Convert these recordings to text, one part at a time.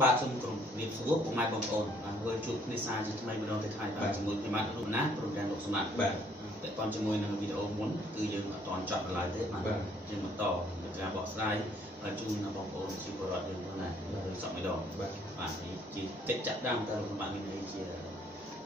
បាទសូមគោរពជំរាបសួរពុកម៉ែបងប្អូនបាទធ្វើជួបគ្នាសារជាថ្មីម្ដងទៅថ្ងៃបាទជាមួយខ្ញុំបាទរូបណាព្រមទាំងលោកសម្បត្តិបាទពាក់ព័ន្ធជាមួយនឹងវីដេអូមុនគឺយើងអត់ទាន់ចប់ដល់ឡើយទេបាទបាទយើងបន្តនៅការបកស្រាយហើយជូនដល់បងប្អូនជាពលរដ្ឋយើងផងដែរឬសក់ម្ដងបាទបាទនេះជាកិច្ចចាក់ដើមតើលោកសម្បត្តិមានន័យជា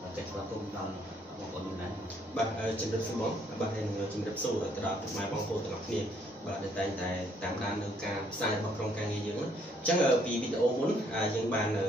កិច្ចស្វាគមន៍ដល់ បងប្អូនយើងដែរបាទអឺជំរាបសួរបងបាទហើយនឹងជំរាបសួរទៅដល់ពុកម៉ែបងប្អូនទាំងអស់គ្នាបាទដែលតែងតែតាមដាននៅការផ្សាយរបស់ក្រុមការងារយើងហ្នឹងអញ្ចឹងអឺពីវីដេអូមុនអាយើងបានអឺ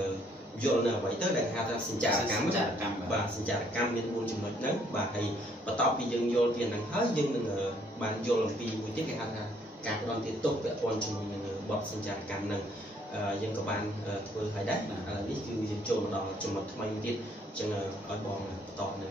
យល់នៅអ្វីទៅដែលហៅថាសញ្ចារកម្មចារកម្មបាទសញ្ចារកម្មមាន4ចំណុចហ្នឹងបាទហើយបន្ទាប់ពីយើងយល់ពីហ្នឹងហើយយើងនឹងអឺបានយល់អំពីមួយទៀតគេហៅថាការផ្ដន់ទាទុកពាក់ព័ន្ធជាមួយនឹងបទសញ្ចារកម្មហ្នឹងអឺ យើងក៏បានអឺធ្វើឲ្យដែរបាទឥឡូវនេះគឺយើងចូលមកដល់ចំណុចថ្មីមួយទៀតអញ្ចឹងអឺឲ្យបងបន្តនៅ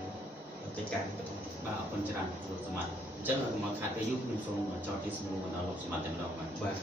កិច្ចការនេះបន្តបាទអរគុណច្រើនលោកសម្បត្តិអញ្ចឹងមកខាត់ពេលយូរខ្ញុំសូមចោទជាសំណួរដល់លោកសម្បត្តិតែម្ដងបាទបាទ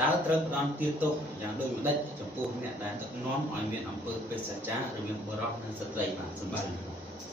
តើត្រូវផ្ដន់ទាទោសយ៉ាងដូចម្ដេចចំពោះអ្នកដែលដឹកនាំឲ្យមានអំពើពេសាចាររវាងបុរសនិងស្ត្រីបាទសម្បត្តិ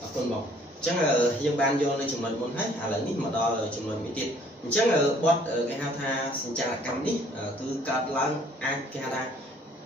អរគុណបងអញ្ចឹងអឺយើងបានយល់នៅចំណុចមុនហើយឥឡូវនេះមកដល់ចំណុចមួយទៀត អញ្ចឹងអឺបទអឺគេហៅថាសញ្ចារកម្មនេះអឺគឺកើតឡើងអាចគេហៅថា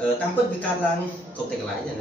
អឺតាមពិតវាកើតឡើងគ្រប់តែកន្លែងហ្នឹង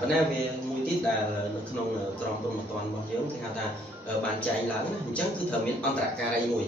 ប៉ុន្តែវាមួយទៀតដែលនៅក្នុងក្រមព្រហ្មទណ្ឌរបស់យើងគេហៅថាអឺបានចែងឡើងណាអញ្ចឹងគឺត្រូវមានអន្តរការីមួយ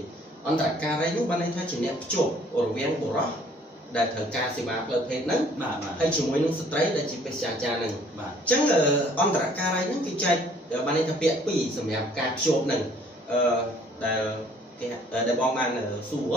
អន្តរការីនោះបានន័យថាជាអ្នកភ្ជាប់រវាងបុរសដែលត្រូវការសេវាផ្លូវភេទហ្នឹងបាទបាទហើយជាមួយនឹងស្ត្រីដែលជាបេសកចារហ្នឹងបាទអញ្ចឹងអឺអន្តរការីហ្នឹងគេចែកបានន័យថាពាក្យពីរសម្រាប់ការភ្ជាប់ហ្នឹងអឺដែល គេហៅដែលបងបានសួរ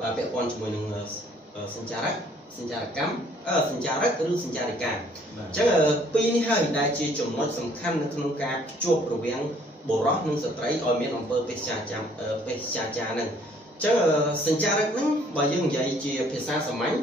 បាទពាក់ព័ន្ធជាមួយនឹងអឺសញ្ចារៈសញ្ចារកម្មអឺសញ្ចារៈឬសញ្ចារិកាបាទអញ្ចឹងអឺពីរនេះហើយដែលជាចំណុចសំខាន់នៅក្នុងការភ្ជាប់រវាងបុរសនិងស្ត្រីឲ្យមានអំពើបេសកចារអឺបេសកចារហ្នឹងអញ្ចឹងអឺសញ្ចារៈហ្នឹងបើយើងនិយាយជាភាសាសាមញ្ញ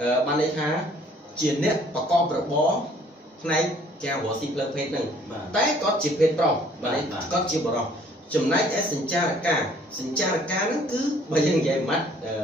អឺបានន័យថាជាអ្នកប្រកបរបរផ្នែកគេហៅរស់ស៊ីផ្លូវភេទហ្នឹងបាទតែគាត់ជាភេទប្រុសបាទបាទបាទគាត់ជាបរិសុទ្ធ ចំណែកឯសញ្ចារកាសញ្ចារកាហ្នឹងគឺបើយើងនិយាយម៉ាត់អឺ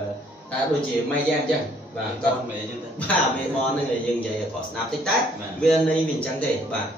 តែដូចជាម៉ែយ៉ាអញ្ចឹងបាទកគាត់ត់មែនអញ្ចឹងទៅបាទមេបនហ្នឹងឲ្យយើងនិយាយឲ្យគាត់ស្ដាប់តិចតែបាទវាន័យវាអញ្ចឹងទេបាទ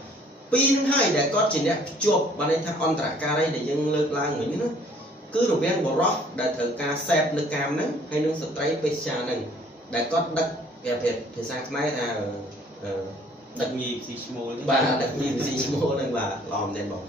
ពីរហ្នឹងហើយដែលគាត់ជាអ្នកភ្ជាប់បានន័យថាអន្តរការីដែលយើងលើកឡើងមិញហ្នឹងគឺរវាងបរិសុទ្ធដែលត្រូវការសេពនៅកាមហ្នឹងហើយនឹងស្ត្រីបេសចាហ្នឹងដែលគាត់ដឹកគេហៅភាសាខ្មែរថាអឺដឹកញីស៊ីឈ្មោលបាទដឹកមានវិស័យឈ្មោះហ្នឹងបាទល្អមែនទេបង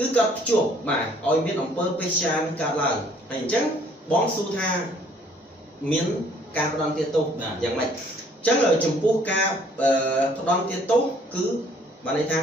គឺគាត់ភ្ជាប់បាទឲ្យមានអំពើពេជ្រានឹងកើតឡើងហើយអញ្ចឹងបងសួរថាមានការផ្ដន់ទាទោសយ៉ាងម៉េចអញ្ចឹងចំពោះការអឺផ្ដន់ទាទោសគឺបានន័យថា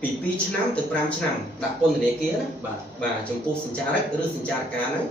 ពី2ឆ្នាំទៅ5ឆ្នាំដាក់ពន្ធនាគារណាបាទបាទចំពោះសញ្ចារកឬសញ្ចារកាហ្នឹង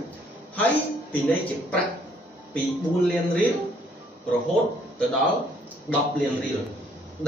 ហើយពីនៃជាប្រាក់ពី4លានរៀលរហូតទៅដល់10លានរៀល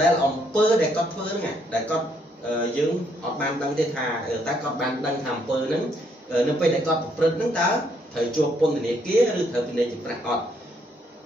ដែលអំពើដែលគាត់ធ្វើហ្នឹងអាដែលគាត់អឺយើងអត់បានដឹងទេថាអឺតើគាត់បានដឹងថាអំពើហ្នឹងអឺនៅពេលដែលគាត់ប្រព្រឹត្តហ្នឹងតើត្រូវជាប់ពន្ធនាគារឬត្រូវពីនៃជាប្រាក់អត់អ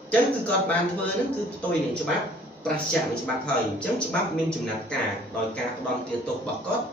ញ្ចឹងគឺគាត់បានធ្វើហ្នឹងគឺផ្ទុយនឹងច្បាប់ប្រឆាំងនឹងច្បាប់ហើយអញ្ចឹងច្បាប់មានចំណាត់ការដោយការផ្ដន់ទាទោសរបស់គាត់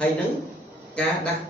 ហើយនឹងការដាក់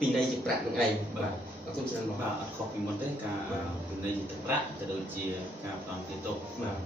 ពីនៃជាប្រាក់នឹងឯងបាទអរគុណច្រើនបងបាទអត់ខុសពីមុនទេការពិន័យទឹកប្រាក់ទៅដូចជាការផ្ដន់ទាទោសបាទ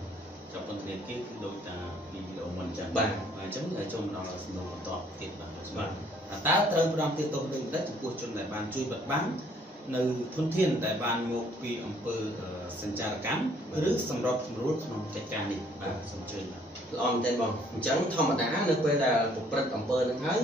ចាប់ពន្ធនាគារគឺដូចតាពីវីដេអូមុនអញ្ចឹងបាទអញ្ចឹងចូលមកដល់សំណួរបន្តទៀតបាទលោកស្មាបាទតើត្រូវផ្ដន់ទាទោសដូចម្ដេចចំពោះជនដែលបានជួយបិទបាំងនៅធនធានដែលបានមកពីអង្គើសញ្ចារកម្មឬសម្របសម្រួលក្នុងកិច្ចការនេះបាទសូមជឿបាទល្អមែនទែនបងអញ្ចឹងធម្មតានៅពេលដែលប្រព្រឹត្តអំពើហ្នឹងហើយ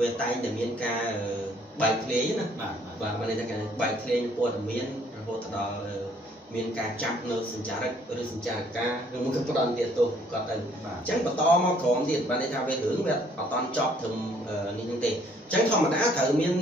វាតែងតែមានការអឺបែកធ្លាយណាបាទបាទបាទបានន័យថាការបែកធ្លាយព័ត៌មានរហូតទៅដល់អឺ មានការចាប់នៅសញ្ចារកឬសញ្ចារកាឬមួយក៏ផ្ដន់ទាទោសគាត់ទៅបាទអញ្ចឹងបន្តមកក្រោមទៀតបានន័យថាវារឿងវាអត់តន់ចប់ត្រឹមអឺនេះហ្នឹងទេអញ្ចឹងធម្មតាត្រូវមាន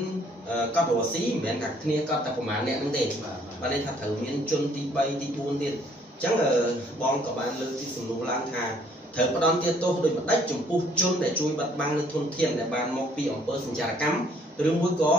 អឺកត់រស់ស៊ីមិនមែនថាគ្នាកត់តែប្រហែលអ្នកហ្នឹងទេបាទបានន័យថាត្រូវមានជនទី3ទី4ទៀតអញ្ចឹងអឺបងក៏បានលើកទីសំណួរឡើងថា ត្រូវផ្ដន់ទាទោសដោយម្ដេចចំពោះជនដែលជួយបាត់បង់នៅធនធានដែលបានមកពីអង្គើសញ្ចារកម្មឬមួយក៏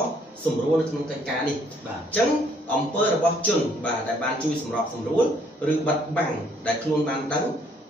សម្រួលនៅក្នុងកិច្ចការនេះបាទអញ្ចឹងអង្គើរបស់ជនបាទដែលបានជួយសម្របសម្រួលឬបាត់បង់ដែលខ្លួនបានដឹង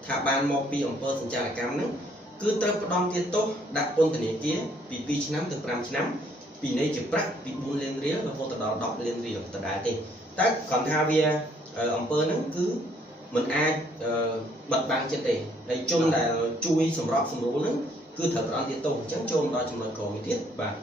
ថាបានមកពីអង្គើសញ្ចារកម្មហ្នឹងគឺត្រូវផ្ដន់ទាទោសដាក់ពន្ធនាគារពី2ឆ្នាំទៅ5ឆ្នាំពីនៃជាប្រាក់ពី4លានរៀលរហូតដល់10លានរៀលដដែលទេតែគ្រាន់ថាវាអឺអង្គើហ្នឹងគឺ มันអាចអឺបាត់បង់ចិត្តទេហើយជនដែលជួយសម្របសម្រួលហ្នឹងគឺត្រូវផ្ដន់ទាទោសអញ្ចឹងចូលមកដល់ចំណុចក្រោយមួយទៀតបាទ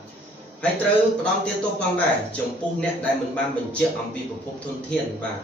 ហើយត្រូវផ្ដំទាទោសផងដែរចំពោះអ្នកដែលមិនបានបញ្ជាក់អំពីប្រភពធនធានបាទ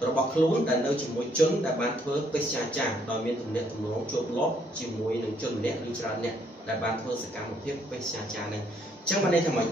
អរបស់ខ្លួនដែលនៅជាមួយជនដែលបានធ្វើបេសកចារដោយមានទំនាក់ទំនងជាប់លាប់ជាមួយនឹងជនម្នាក់ឬច្រើនអ្នកដែលបានធ្វើសកម្មភាពបេសកចារហ្នឹងអញ្ចឹងបានន័យថាម៉េច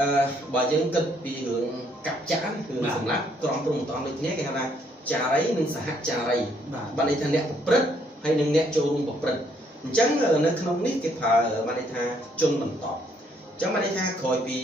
អឺបើយើងគិតពីរឿងកាប់ចាក់គឺសម្រាប់ក្រុមព្រំតនដូចគ្នាគេហៅថា ចារីនិងសហចារីបាទបានន័យថាអ្នកប្រព្រឹត្តហើយនិងអ្នកចូលរួមប្រព្រឹត្តអញ្ចឹងនៅក្នុងនេះគេប្រើបានន័យថាជនបន្តអញ្ចឹងបានន័យថាក្រោយពី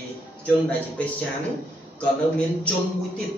ជនដែលជាបេសចាហ្នឹងក៏នៅមានជនមួយទៀត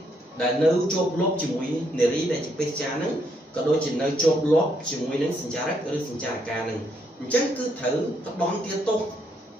ដែលនៅជាប់លាប់ជាមួយនារីដែលជាបេសចាហ្នឹងក៏ដូចជានៅជាប់លាប់ជាមួយនឹងសញ្ចារកឬសញ្ចារកាហ្នឹងអញ្ចឹងគឺត្រូវតបង់ទាទោស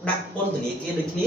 ដាក់ពន្ធនាគារដូចគ្នា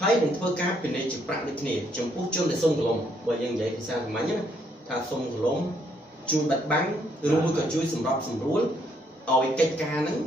ហើយនឹងធ្វើការពិន័យជាប្រាក់ដូចគ្នាចំពោះជនដែលសុំកន្លងបើយើងនិយាយភាសាសាមញ្ញណា ថាសុំកន្លងជួយបិទបាំងឬមួយក៏ជួយសម្របសម្រួលឲ្យកិច្ចការហ្នឹង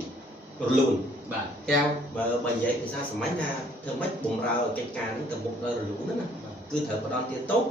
រលូនបាទគេហៅបើបើនិយាយភាសាសាមញ្ញថាធ្វើម៉េចបំរើឲ្យកិច្ចការហ្នឹងទៅមុខដល់រលូនណាគឺត្រូវផ្ដន់ទាទោស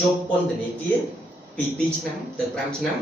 ជប់ពន្ធនាគារពី2ឆ្នាំទៅ5ឆ្នាំ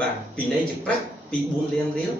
បាទពីនៃជាប្រាក់ពី4លានរៀល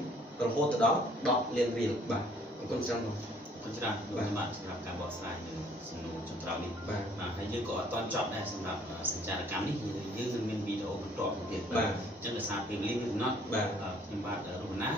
រហូតទៅដល់10លានរៀលបាទអរគុណច្រើនបងអរគុណច្រើនលោកបាទសម្រាប់ការបកស្រាយនឹងសំណួរចុងក្រោយនេះបាទបាទហើ យយើងក៏អត់តន់ចប់ដែរសម្រាប់សញ្ចារកម្មនេះយើងនឹងមានវីដេអូបន្តទៀតបាទអញ្ចឹងដោយសារពេលវេលាមានកំណត់បាទខ្ញុំបាទរុណា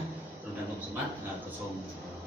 រុណានុសម្បត្តិក៏សូម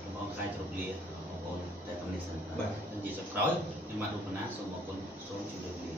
រំអងកាយទៅរលាបងប្អូនតែប៉ុណ្្នេះសិនបាទនិយាយចុងក្រោយខ្ញុំបាទរុណាសូមអរគុណសូមជម្រាបលា